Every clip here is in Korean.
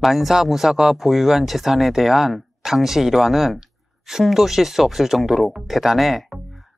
만사무사가 보유한 재산에 대한 당시 일화는 숨도 쉴 수 없을 정도로 대단해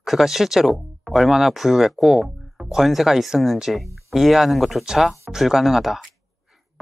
그가 실제로 얼마나 부유했고 권세가 있었는지 이해하는 것조차 불가능하다.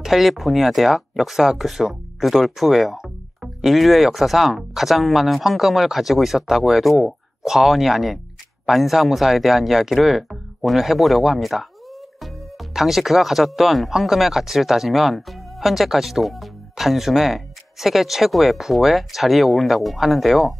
캘리포니아 대학 역사학 교수 루돌프 웨어. 인류의 역사상 가장 많은 황금을 가지고 있었다고 해도 과언이 아닌 만사무사에 대한 이야기를 오늘 해보려고 합니다. 당시 그가 가졌던 황금의 가치를 따지면 현재까지도 단숨에 세계 최고의 부호의 자리에 오른다고 하는데요.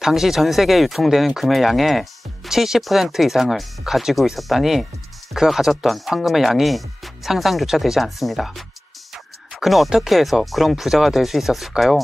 당시 전 세계에 유통되는 금의 양의 70% 이상을 가지고 있었다니 그가 가졌던 황금의 양이 상상조차 되지 않습니다. 그는 어떻게 해서 그런 부자가 될 수 있었을까요?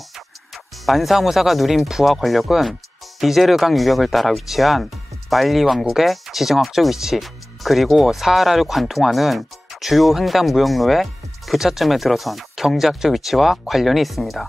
만사무사가 누린 부와 권력은 니제르강 유역을 따라 위치한 말리 왕국의 지정학적 위치, 그리고 사하라를 관통하는 주요 횡단 무역로의 교차점에 들어선 경제학적 위치와 관련이 있습니다.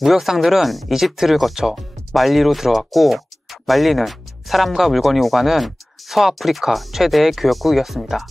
무역상들은 이집트를 거쳐 말리로 들어왔고 말리는 사람과 물건이 오가는 서아프리카 최대의 교역국이었습니다.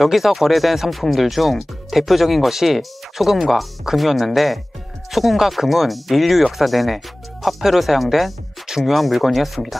여기서 거래된 상품들 중 대표적인 것이 소금과 금이었는데 소금과 금은 인류 역사 내내 화폐로 사용된 중요한 물건이었습니다.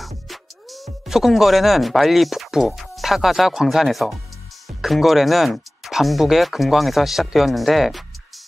소금 거래는 말리 북부 타가자 광산에서 금거래는 반북의 금광에서 시작되었는데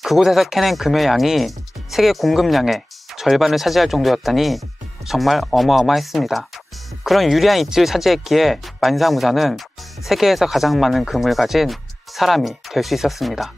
그곳에서 캐낸 금의 양이 세계 공급량의 절반을 차지할 정도였다니 정말 어마어마했습니다. 그런 유리한 입지를 차지했기에 만사무사는 세계에서 가장 많은 금을 가진 사람이 될 수 있었습니다.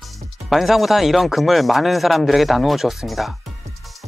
만사무사는 이런 금을 많은 사람들에게 나누어 주었습니다.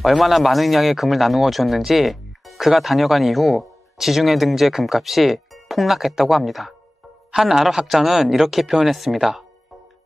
얼마나 많은 양의 금을 나누어 주었는지 그가 다녀간 이후 지중해 등지의 금값이 폭락했다고 합니다. 한 아랍 학자는 이렇게 표현했습니다.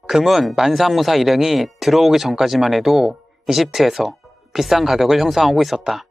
금은 만사무사 일행이 들어오기 전까지만 해도 이집트에서 비싼 가격을 형성하고 있었다.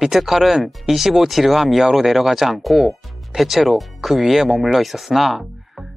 미트칼은 25디르함 이하로 내려가지 않고 대체로 그 위에 머물러 있었으나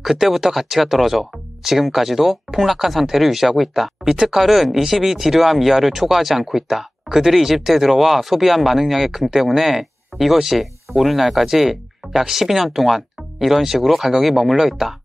그때부터 가치가 떨어져 지금까지도 폭락한 상태를 유지하고 있다. 미트칼은 22디르함 이하를 초과하지 않고 있다. 그들이 이집트에 들어와 소비한 많은 양의 금 때문에 이것이 오늘날까지 약 12년 동안 이런 식으로 가격이 머물러 있다.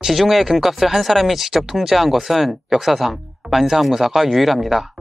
지중해의 금값을 한 사람이 직접 통제한 것은 역사상 만사무사가 유일합니다.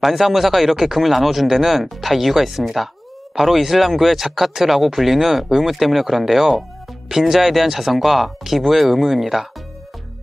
만사무사가 이렇게 금을 나눠준 데는 다 이유가 있습니다. 바로 이슬람교의 자카트라고 불리는 의무 때문에 그런데요. 빈자에 대한 자선과 기부의 의무입니다.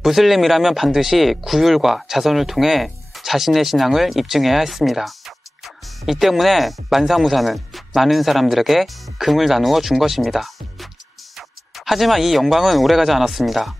무슬림이라면 반드시 구율과 자선을 통해 자신의 신앙을 입증해야 했습니다. 이 때문에 만사무사는 많은 사람들에게 금을 나누어 준 것입니다. 하지만 이 영광은 오래가지 않았습니다.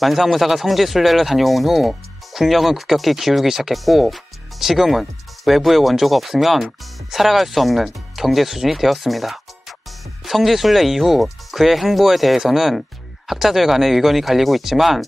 만사무사가 성지순례를 다녀온 후 국력은 급격히 기울기 시작했고 지금은 외부의 원조가 없으면 살아갈 수 없는 경제 수준이 되었습니다. 성지순례 이후 그의 행보에 대해서는 학자들 간의 의견이 갈리고 있지만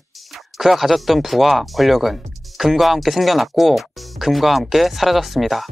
그가 가졌던 부와 권력은 금과 함께 생겨났고 금과 함께 사라졌습니다.